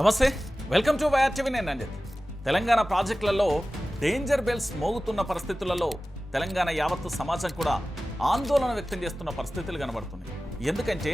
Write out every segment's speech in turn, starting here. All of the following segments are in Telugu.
నమస్తే. వెల్కమ్ టు వైఆర్ టీవీ నేను రంజిత్. తెలంగాణ ప్రాజెక్టులలో డేంజర్ బెల్స్ మోగుతున్న పరిస్థితులలో తెలంగాణ యావత్తు సమాజం కూడా ఆందోళన వ్యక్తం చేస్తున్న పరిస్థితులు కనబడుతున్నాయి. ఎందుకంటే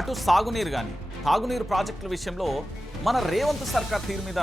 అటు సాగునీరు కానీ తాగునీరు ప్రాజెక్టుల విషయంలో మన రేవంత్ సర్కార్ తీరు మీద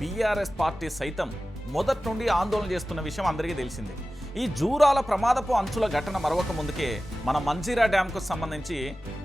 బీఆర్ఎస్ పార్టీ సైతం మొదటి నుండి ఆందోళన చేస్తున్న విషయం అందరికీ తెలిసిందే. ఈ జూరాల ప్రమాదపు అంచుల ఘటన మరొక ముందుకే మన మంజీరా డ్యాంకు సంబంధించి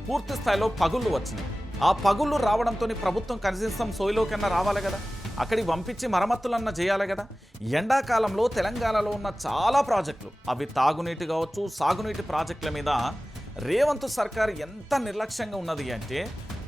పూర్తి స్థాయిలో పగుళ్ళు వచ్చినాయి. ఆ పగుళ్ళు రావడంతో ప్రభుత్వం కనీసం సోయిలోకన్నా రావాలి కదా? అక్కడికి పంపించి మరమ్మతులన్న చేయాలి కదా? ఎండాకాలంలో తెలంగాణలో ఉన్న చాలా ప్రాజెక్టులు అవి తాగునీటి కావచ్చు సాగునీటి ప్రాజెక్టుల మీద రేవంత్ సర్కార్ ఎంత నిర్లక్ష్యంగా ఉన్నది అంటే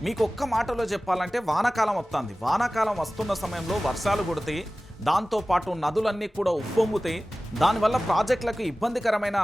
మీకు ఒక్క మాటలో చెప్పాలంటే వానాకాలం వస్తుంది. వానాకాలం వస్తున్న సమయంలో వర్షాలు కొడితే దాంతోపాటు నదులన్నీ కూడా ఉప్పొంగుతాయి దానివల్ల ప్రాజెక్టులకు ఇబ్బందికరమైన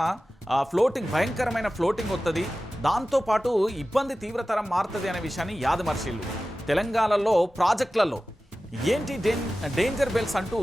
ఆ, ఫ్లోటింగ్ భయంకరమైన ఫ్లోటింగ్ వస్తుంది దాంతోపాటు ఇబ్బంది తీవ్రతరం మారుతుంది అనే విషయాన్ని యాదమర్శీలు తెలంగాణలో ప్రాజెక్టులలో ఏంటి డేంజర్ బెల్స్ అంటూ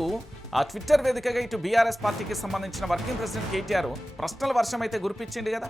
ఆ ట్విట్టర్ వేదికగా ఇటు బీఆర్ఎస్ పార్టీకి సంబంధించిన వర్కింగ్ ప్రెసిడెంట్ కేటీఆర్ ప్రశ్నల వర్షం అయితే గురిపించింది కదా.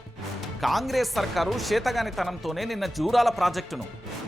కాంగ్రెస్ సర్కారు శేతగానితనంతోనే నిన్న జూరాల ప్రాజెక్టును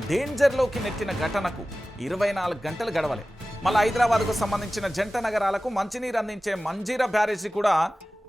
డేంజర్లోకి నెట్టిన ఘటనకు ఇరవై నాలుగు గంటలు గడవలే. మళ్ళీ హైదరాబాద్కు సంబంధించిన జంట నగరాలకు మంచినీరు అందించే మంజీరా బ్యారేజీ కూడా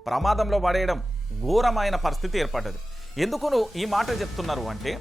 ప్రమాదంలో పడేయడం ఘోరమైన పరిస్థితి ఏర్పడ్డది. ఎందుకు ఈ మాట చెప్తున్నారు అంటే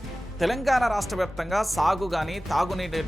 తెలంగాణ రాష్ట్ర వ్యాప్తంగా సాగు కానీ తాగునీటి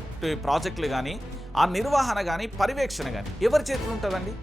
ప్రాజెక్టులు కానీ ఆ నిర్వహణ కానీ పర్యవేక్షణ కానీ ఎవరి చేతులు ఉంటుందండి?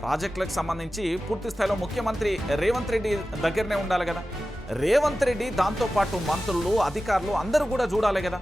ప్రాజెక్టులకు సంబంధించి పూర్తి స్థాయిలో ముఖ్యమంత్రి రేవంత్ రెడ్డి దగ్గరనే ఉండాలి కదా. రేవంత్ రెడ్డి దాంతోపాటు మంత్రులు అధికారులు అందరూ కూడా చూడాలి కదా.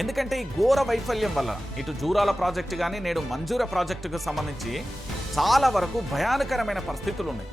ఎందుకంటే ఈ ఘోర వైఫల్యం వల్ల ఇటు జూరాల ప్రాజెక్టు కానీ నేడు మంజూర ప్రాజెక్టుకు సంబంధించి చాలా వరకు భయానకరమైన పరిస్థితులు ఉన్నాయి.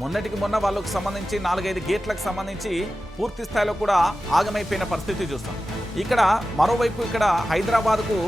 మొన్నటికి మొన్న వాళ్ళకు సంబంధించి నాలుగైదు గేట్లకు సంబంధించి పూర్తి స్థాయిలో కూడా ఆగమైపోయిన పరిస్థితి చూస్తాం. ఇక్కడ మరోవైపు ఇక్కడ హైదరాబాద్కు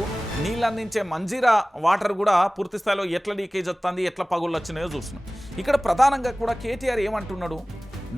నీళ్ళు అందించే మంజీరా వాటర్ కూడా పూర్తి స్థాయిలో ఎట్లా లీకేజ్ వస్తుంది ఎట్లా పగుళ్ళు వచ్చినాయో చూస్తున్నాం. ఇక్కడ ప్రధానంగా కూడా కేటీఆర్ ఏమంటున్నాడు?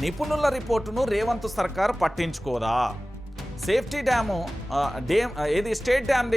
నిపుణుల రిపోర్టును రేవంత్ సర్కార్ పట్టించుకోదా? సేఫ్టీ డ్యాము డ్యామ్ ఏది స్టేట్ డ్యామ్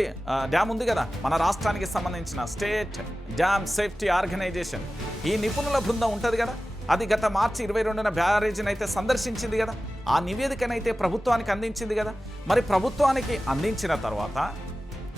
డ్యామ్ ఉంది కదా మన రాష్ట్రానికి సంబంధించిన స్టేట్ డ్యామ్ సేఫ్టీ ఆర్గనైజేషన్. ఈ నిపుణుల బృందం ఉంటుంది కదా అది గత మార్చి ఇరవై రెండున బ్యారేజీని అయితే సందర్శించింది కదా. ఆ నివేదికనైతే ప్రభుత్వానికి అందించింది కదా. మరి ప్రభుత్వానికి అందించిన తర్వాత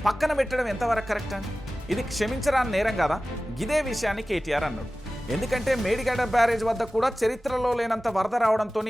పక్కన పెట్టడం ఎంతవరకు కరెక్ట్ అండి? ఇది క్షమించరాని నేరం కదా? ఇదే విషయాన్ని కేటీఆర్ అన్నాడు. ఎందుకంటే మేడిగడ్డ బ్యారేజ్ వద్ద కూడా చరిత్రలో లేనంత వరద రావడంతో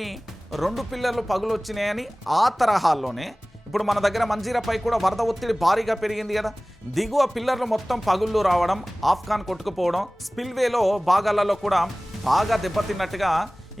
రెండు పిల్లర్లు పగులు వచ్చినాయని ఆ తరహాల్లోనే ఇప్పుడు మన దగ్గర మంజీరాపై కూడా వరద ఒత్తిడి భారీగా పెరిగింది కదా. దిగువ పిల్లర్లు మొత్తం పగుళ్ళు రావడం ఆఫ్ఘాన్ కొట్టుకుపోవడం స్పిల్వేలో భాగాలలో కూడా బాగా దెబ్బతిన్నట్టుగా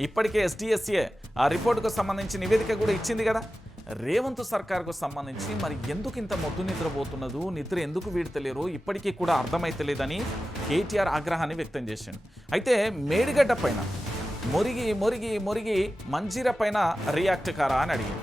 ఇప్పటికే ఎస్డిఎస్ఏ ఆ రిపోర్టుకు సంబంధించి నివేదిక కూడా ఇచ్చింది కదా. రేవంత్ సర్కార్కు సంబంధించి మరి ఎందుకు ఇంత మొద్దు నిద్రపోతున్నదు నిద్ర ఎందుకు వీడతలేరు ఇప్పటికీ కూడా అర్థమైతలేదని కేటీఆర్ ఆగ్రహాన్ని వ్యక్తం చేశాడు అయితే మేడిగడ్డ పైన మొరిగి మొరిగి మొరిగి మంజీర పైన రియాక్ట్ కారా అని అడిగాడు.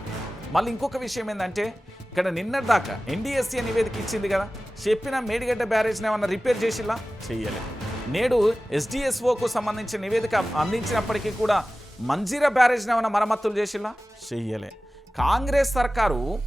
మళ్ళీ ఇంకొక విషయం ఏంటంటే ఇక్కడ నిన్నటిదాకా ఎన్డీఎస్సీ నివేదిక ఇచ్చింది కదా. చెప్పిన మేడిగడ్డ బ్యారేజ్ని ఏమన్నా రిపేర్ చేసిలా చెయ్యలేదు నేడు ఎస్డిఎస్ఓకు సంబంధించిన నివేదిక అందించినప్పటికీ కూడా మంజీరా బ్యారేజ్ని ఏమైనా మరమ్మతులు చేసిలా? చెయ్యలే. కాంగ్రెస్ సర్కారు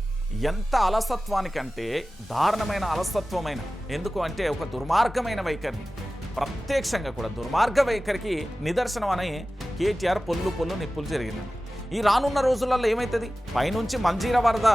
ఎంత అలసత్వానికంటే దారుణమైన అలసత్వమైన. ఎందుకు అంటే ఒక దుర్మార్గమైన వైఖరిని. ప్రత్యక్షంగా కూడా దుర్మార్గ వైఖరికి నిదర్శనం అని కేటీఆర్ పొల్లు పొల్లు నిప్పులు జరిగిందండి ఈ రానున్న రోజులలో ఏమవుతుంది పైనుంచి మంజీర వరద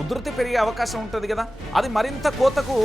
ఉధృతి పెరిగే అవకాశం ఉంటుంది కదా. అది మరింత కోతకు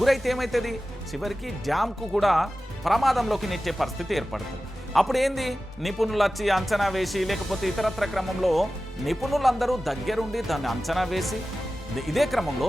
గురైతే ఏమవుతుంది చివరికి డ్యామ్కు కూడా ప్రమాదంలోకి నెట్టే పరిస్థితి ఏర్పడుతుంది. అప్పుడు ఏంది? నిపుణులు వచ్చి అంచనా వేసి లేకపోతే ఇతరత్ర క్రమంలో నిపుణులందరూ దగ్గరుండి దాన్ని అంచనా వేసి ఇదే క్రమంలో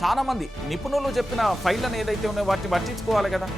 చాలామంది నిపుణులు చెప్పిన ఫైళ్ళను ఏదైతే ఉన్నాయో వాటిని పట్టించుకోవాలి కదా.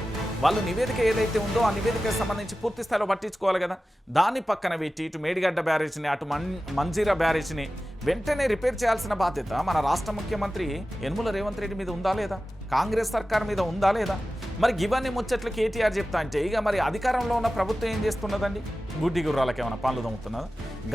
వాళ్ళు నివేదిక ఏదైతే ఉందో ఆ నివేదికకు సంబంధించి పూర్తి స్థాయిలో పట్టించుకోవాలి కదా. దాన్ని పక్కన పెట్టి ఇటు మేడిగడ్డ బ్యారేజ్ని అటు మన్ మంజీరా బ్యారేజ్ని వెంటనే రిపేర్ చేయాల్సిన బాధ్యత మన రాష్ట్ర ముఖ్యమంత్రి యనుమల రేవంత్ రెడ్డి మీద ఉందా లేదా? కాంగ్రెస్ సర్కార్ మీద ఉందా లేదా? మరి ఇవన్నీ ముచ్చట్లు కేటీఆర్ చెప్తా అంటే ఇక మరి అధికారంలో ఉన్న ప్రభుత్వం ఏం చేస్తున్నదండి గుడ్డి గుర్రాలకు ఏమైనా పనులు దొంగతున్నదా?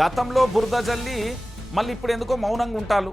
గతంలో బురద జల్లి మళ్ళీ ఇప్పుడు ఎందుకో మౌనంగా ఉంటారు.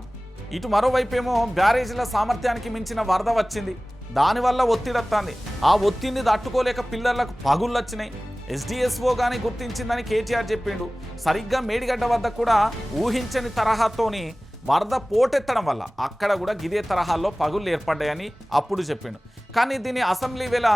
ఇటు మరోవైపు ఏమో బ్యారేజీల సామర్థ్యానికి మించిన వరద వచ్చింది. దానివల్ల ఒత్తిడి వస్తుంది ఆ ఒత్తిడిని తట్టుకోలేక పిల్లర్లకు పగుళ్ళు వచ్చినాయి. ఎస్డిఎస్ఓ కానీ గుర్తించిందని కేటీఆర్ చెప్పిండు. సరిగ్గా మేడిగడ్డ వద్ద కూడా ఊహించని తరహాతోని వరద పోటెత్తడం వల్ల అక్కడ కూడా గిదే తరహాల్లో పగుళ్ళు ఏర్పడ్డాయని అప్పుడు చెప్పిండు కానీ దీన్ని అసెంబ్లీ వేళ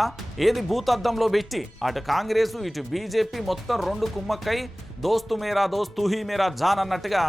ఏది భూతద్దంలో పెట్టి అటు కాంగ్రెస్ ఇటు బీజేపీ మొత్తం రెండు కుమ్మక్కై దోస్తు మేరా దోస్తు హీ మేరా జాన్ అన్నట్టుగా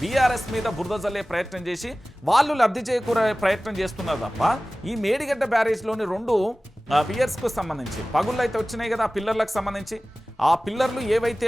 బీఆర్ఎస్ మీద బురద జల్లే ప్రయత్నం చేసి వాళ్ళు లబ్ధి చేకూరే ప్రయత్నం చేస్తున్నారు తప్ప ఈ మేడిగడ్డ బ్యారేజ్లోని రెండు పియర్స్కు సంబంధించి పగుళ్ళు అయితే వచ్చినాయి కదా పిల్లర్లకు సంబంధించి. ఆ పిల్లర్లు ఏవైతే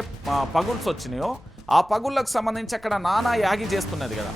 పగుల్స్ వచ్చినాయో ఆ పగుళ్ళకు సంబంధించి అక్కడ నానా యాగి చేస్తున్నది కదా.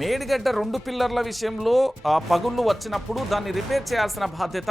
మేడిగడ్డ రెండు పిల్లర్ల విషయంలో ఆ పగుళ్ళు వచ్చినప్పుడు దాన్ని రిపేర్ చేయాల్సిన బాధ్యత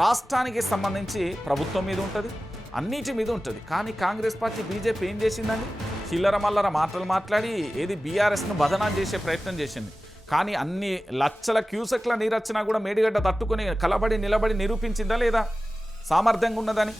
రాష్ట్రానికి సంబంధించి ప్రభుత్వం మీద ఉంటుంది అన్నిటి మీద ఉంటుంది. కానీ కాంగ్రెస్ పార్టీ బీజేపీ ఏం చేసిందండి? చిల్లర మల్లర మాటలు మాట్లాడి ఏది బీఆర్ఎస్ను బదనాం చేసే ప్రయత్నం చేసింది. కానీ అన్ని లక్షల క్యూసెక్ల నీరు వచ్చినా కూడా మేడిగడ్డ తట్టుకొని కలబడి నిలబడి నిరూపించిందా లేదా? సామర్థ్యంగా ఉన్నదని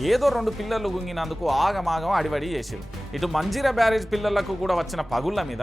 ఏదో రెండు పిల్లలు గుంగినందుకు ఆగమాగం అడివడి చేసారు ఇటు మంజీరా బ్యారేజ్ పిల్లలకు కూడా వచ్చిన పగుళ్ళ మీద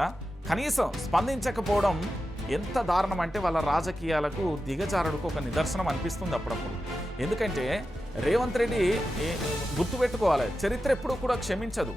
కనీసం స్పందించకపోవడం ఎంత దారుణం అంటే వాళ్ళ రాజకీయాలకు దిగజారుడుకు ఒక నిదర్శనం అనిపిస్తుంది అప్పుడప్పుడు. ఎందుకంటే రేవంత్ రెడ్డి ఏ- గుర్తుపెట్టుకోవాలి చరిత్ర ఎప్పుడూ కూడా క్షమించదు.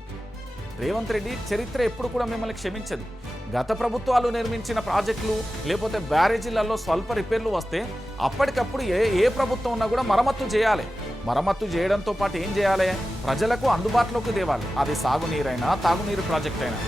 రేవంత్ రెడ్డి చరిత్ర ఎప్పుడు కూడా మిమ్మల్ని క్షమించదు. గత ప్రభుత్వాలు నిర్మించిన ప్రాజెక్టులు లేకపోతే బ్యారేజీలలో స్వల్ప రిపేర్లు వస్తే అప్పటికప్పుడు ఏ ఏ ప్రభుత్వం ఉన్నా కూడా మరమ్మత్తు చేయాలి. మరమ్మత్తు చేయడంతో పాటు ఏం చేయాలి? ప్రజలకు అందుబాటులోకి తేవాలి. అది సాగునీరైనా తాగునీరు ప్రాజెక్ట్ అయినా.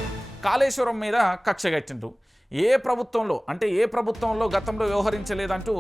కాళేశ్వరం మీద కక్ష కట్టిండ్రు. ఏ ప్రభుత్వంలో అంటే ఏ ప్రభుత్వంలో గతంలో వ్యవహరించలేదంటూ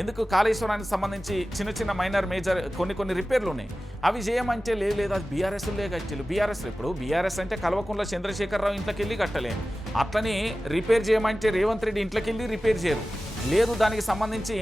ఎందుకు కాళేశ్వరానికి సంబంధించి చిన్న చిన్న మైనర్ మేజర్ కొన్ని కొన్ని రిపేర్లు ఉన్నాయి. అవి చేయమంటే లేదు లేదు అది బీఆర్ఎస్ లే బీఆర్ఎస్ ఇప్పుడు బీఆర్ఎస్ అంటే కల్వకుంట్ల చంద్రశేఖరరావు ఇంట్లోకి వెళ్ళి కట్టలేము అట్లని రిపేర్ చేయమంటే రేవంత్ రెడ్డి ఇంట్లోకి వెళ్ళి రిపేర్ చేయరు. లేదు దానికి సంబంధించి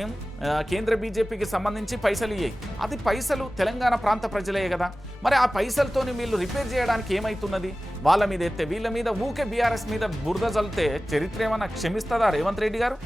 కేంద్ర బీజేపీకి సంబంధించి పైసలు ఇయ్యాయి అది పైసలు తెలంగాణ ప్రాంత ప్రజలే కదా. మరి ఆ పైసలతోని వీళ్ళు రిపేర్ చేయడానికి ఏమైతున్నది? వాళ్ళ మీద ఎత్తే వీళ్ళ మీద ఊకే బీఆర్ఎస్ మీద బురద జల్లితే చరిత్ర ఏమైనా క్షమిస్తుందా రేవంత్ రెడ్డి గారు?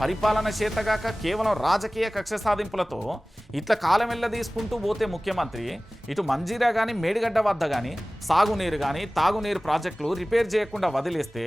పరిపాలన చేతగాక కేవలం రాజకీయ కక్ష సాధింపులతో ఇట్లా కాలం వెళ్ళ తీసుకుంటూ పోతే ముఖ్యమంత్రి ఇటు మంజీరా కానీ మేడిగడ్డ వద్ద కానీ సాగునీరు కానీ తాగునీరు ప్రాజెక్టులు రిపేర్ చేయకుండా వదిలేస్తే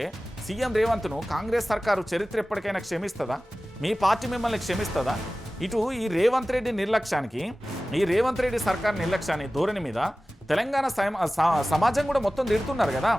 సీఎం రేవంత్ను కాంగ్రెస్ సర్కారు చరిత్ర ఎప్పటికైనా క్షమిస్తుందా? మీ పార్టీ మిమ్మల్ని క్షమిస్తుందా? ఇటు ఈ రేవంత్ రెడ్డి నిర్లక్ష్యానికి ఈ రేవంత్ రెడ్డి సర్కార్ నిర్లక్ష్యాన్ని ధోరణి మీద తెలంగాణ స- సమాజం కూడా మొత్తం తిడుతున్నారు కదా?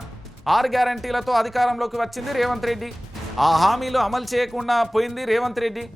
ఆరు గ్యారంటీలతో అధికారంలోకి వచ్చింది రేవంత్ రెడ్డి. ఆ హామీలు అమలు చేయకుండా పోయింది రేవంత్ రెడ్డి.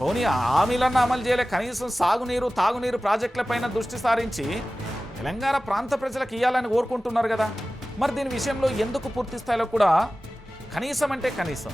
పోనీ ఆ హామీలన్నా అమలు చేయలే కనీసం సాగునీరు తాగునీరు ప్రాజెక్టులపైన దృష్టి సారించి తెలంగాణ ప్రాంత ప్రజలకు ఇవ్వాలని కోరుకుంటున్నారు కదా? మరి దీని విషయంలో ఎందుకు పూర్తి స్థాయిలో కూడా కనీసం అంటే కనీసం?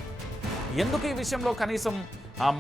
ఎందుకు ఈ విషయంలో కనీసం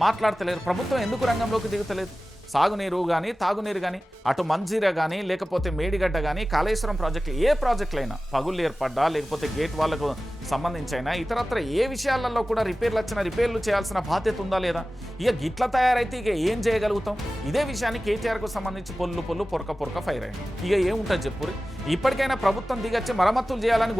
మాట్లాడతలేరు ప్రభుత్వం ఎందుకు రంగంలోకి దిగుతలేదు? సాగునీరు కానీ తాగునీరు కానీ అటు మంజీరా కానీ లేకపోతే మేడిగడ్డ కానీ కాళేశ్వరం ప్రాజెక్టులు ఏ ప్రాజెక్టులైనా పగుళ్ళు ఏర్పడ్డా లేకపోతే గేట్ వాళ్ళకు సంబంధించైనా ఇతరత్ర ఏ విషయాలలో కూడా రిపేర్లు వచ్చిన రిపేర్లు చేయాల్సిన బాధ్యత ఉందా లేదా? ఇక గిట్ల తయారైతే ఇక ఏం చేయగలుగుతాం? ఇదే విషయాన్ని కేటీఆర్కు సంబంధించి పొల్లు పొల్లు పొరక పొరక ఫైర్ అయ్యింది ఇక ఏముంటుంది చెప్పు ఇప్పటికైనా ప్రభుత్వం దిగచ్చి మరమ్మతులు చేయాలని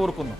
కోరుకుందాం.